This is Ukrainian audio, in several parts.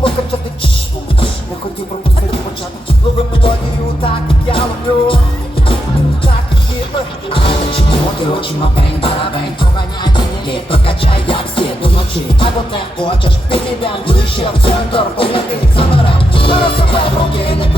було качати Не хотів пропустити початок Лови мелодію, так як я люблю. Так гідно Чіпоти очі мапень, барабень Поганяй не літ, прокачай як всі до ночі. Або не хочеш, підійдем ближче. В центр Погляди, заберем Зараз себе в руки не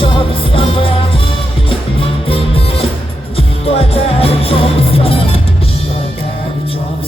чого піснями Той де від чого Той де від чого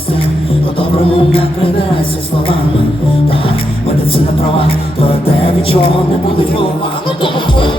По-доброму не придирайся словами. Так, медицина права Той де від не буде голова Ну то виходить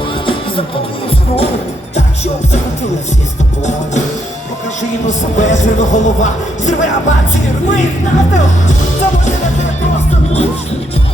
Заповнив скрою Так, щоб захотілося Покажи йому себе, зриве голова. Зриве абацір, ми їх надав Цьому тілі ти просто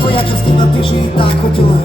твоя частина, ти ж і так хотіла.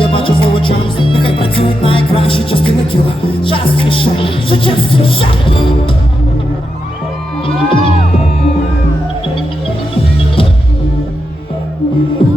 Я бачу по очам, нехай працюють найкращі частини тіла. Частіше, ще частіше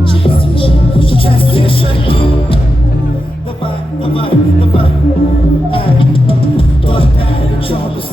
Частіше, ще частіше Давай, давай, давай. Ей, той де від чого без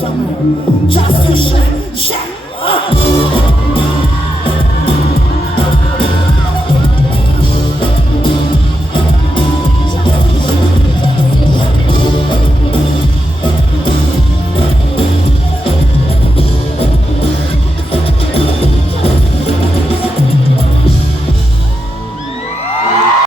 Частіше